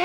¡Ah!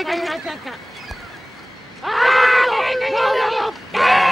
¡No, no, no! ¡Ah!